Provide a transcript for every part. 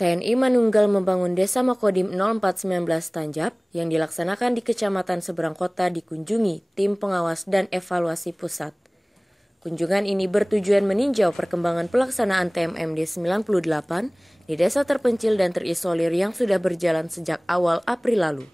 TNI Manunggal membangun Desa Makodim 0419 Tanjab yang dilaksanakan di Kecamatan Seberang Kota dikunjungi tim pengawas dan evaluasi pusat. Kunjungan ini bertujuan meninjau perkembangan pelaksanaan TMMD 98 di desa terpencil dan terisolir yang sudah berjalan sejak awal April lalu.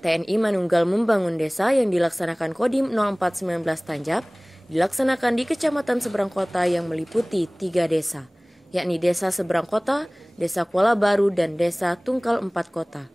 TNI Manunggal membangun desa yang dilaksanakan Kodim 0419 Tanjab dilaksanakan di Kecamatan Seberang Kota yang meliputi tiga desa – yakni Desa Seberang Kota, Desa Kuala Baru, dan Desa Tungkal Empat Kota.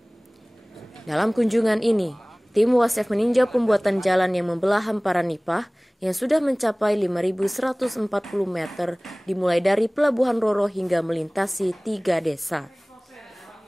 Dalam kunjungan ini, tim Wasef meninjau pembuatan jalan yang membelah hamparan Nipah yang sudah mencapai 5.140 meter dimulai dari Pelabuhan Roro hingga melintasi tiga desa.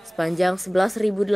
Sepanjang 11.850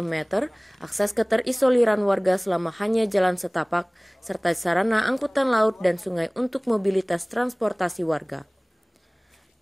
meter, akses keterisoliran warga selama hanya jalan setapak, serta sarana angkutan laut dan sungai untuk mobilitas transportasi warga.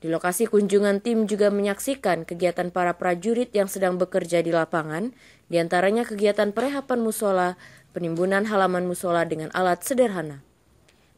Di lokasi kunjungan tim juga menyaksikan kegiatan para prajurit yang sedang bekerja di lapangan, di antaranya kegiatan perehapan musola, penimbunan halaman musola dengan alat sederhana.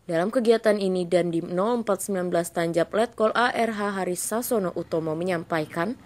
Dalam kegiatan ini dan di 0419 Tanjab Letkol ARH Haris Sasono Utomo menyampaikan,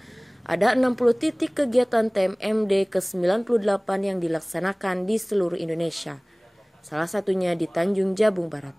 ada 60 titik kegiatan TMMD ke-98 yang dilaksanakan di seluruh Indonesia, salah satunya di Tanjung Jabung Barat.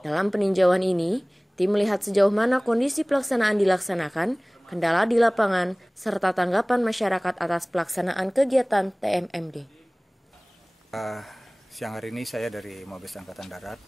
Dalam peninjauan ini, Tim melihat sejauh mana kondisi pelaksanaan dilaksanakan, kendala di lapangan, serta tanggapan masyarakat atas pelaksanaan kegiatan TMMD. Uh, siang hari ini saya dari Mabes Angkatan Darat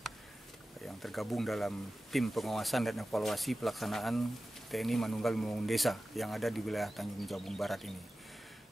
yang tergabung dalam tim pengawasan dan evaluasi pelaksanaan TNI Manunggal Membangun Desa yang ada di wilayah Tanjung Jabung Barat ini.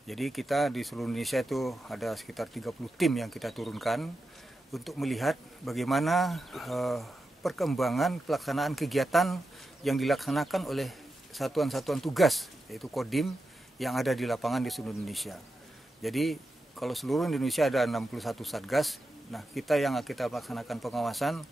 Jadi kita di seluruh Indonesia itu ada sekitar 30 tim yang kita turunkan untuk melihat bagaimana uh, perkembangan pelaksanaan kegiatan yang dilaksanakan oleh satuan-satuan tugas yaitu Kodim yang ada di lapangan di seluruh Indonesia. Jadi kalau seluruh Indonesia ada 61 satgas, nah kita yang kita laksanakan pengawasan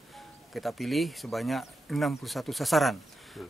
kita pilih sebanyak 61 sasaran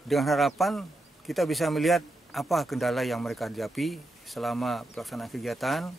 dengan harapan kita bisa melihat apa kendala yang mereka hadapi selama pelaksanaan kegiatan,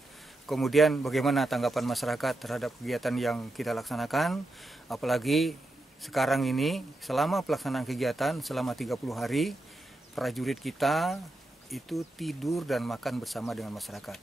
kemudian bagaimana tanggapan masyarakat terhadap kegiatan yang kita laksanakan, apalagi sekarang ini selama pelaksanaan kegiatan selama 30 hari prajurit kita itu tidur dan makan bersama dengan masyarakat.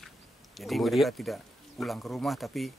Jadi Kemudian, mereka tidak pulang ke rumah tapi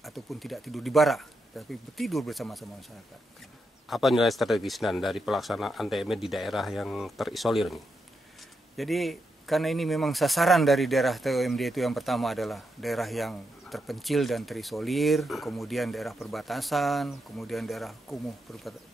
ataupun tidak tidur di barak tapi tidur bersama-sama masyarakat. Apa nilai strategis dan dari pelaksanaan TME di daerah yang terisolir ini? Jadi karena ini memang sasaran dari daerah TMD itu yang pertama adalah daerah yang terpencil dan terisolir, kemudian daerah perbatasan, kemudian daerah kumuh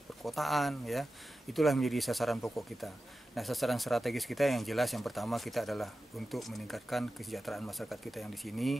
perkotaan, ya itulah menjadi sasaran pokok kita. Nah sasaran strategis kita yang jelas yang pertama kita adalah untuk meningkatkan kesejahteraan masyarakat kita yang di sini,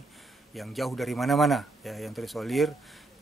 yang jauh dari mana-mana, ya yang terisolir.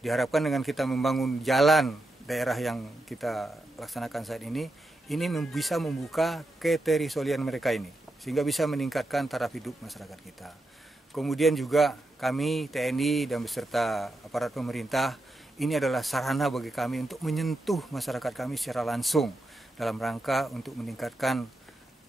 Diharapkan dengan kita membangun jalan daerah yang kita laksanakan saat ini, ini bisa membuka keterisolian mereka ini, sehingga bisa meningkatkan taraf hidup masyarakat kita. Kemudian juga kami TNI dan beserta aparat pemerintah ini adalah sarana bagi kami untuk menyentuh masyarakat kami secara langsung dalam rangka untuk meningkatkan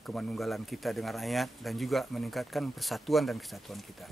kemanunggalan kita dengan rakyat dan juga meningkatkan persatuan dan kesatuan kita.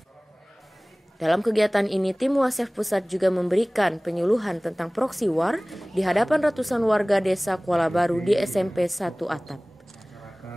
Dalam kegiatan ini, tim Wasef Pusat juga memberikan penyuluhan tentang proxy war di hadapan ratusan warga desa Kuala Baru di SMP 1 Atap.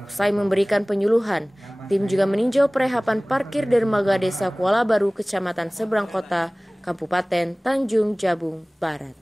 Usai memberikan penyuluhan, tim juga meninjau perehapan parkir dermaga desa Kuala Baru, Kecamatan Seberang Kota, Kabupaten Tanjung Jabung Barat.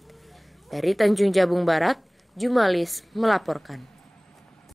Dari Tanjung Jabung Barat, Jumalis melaporkan.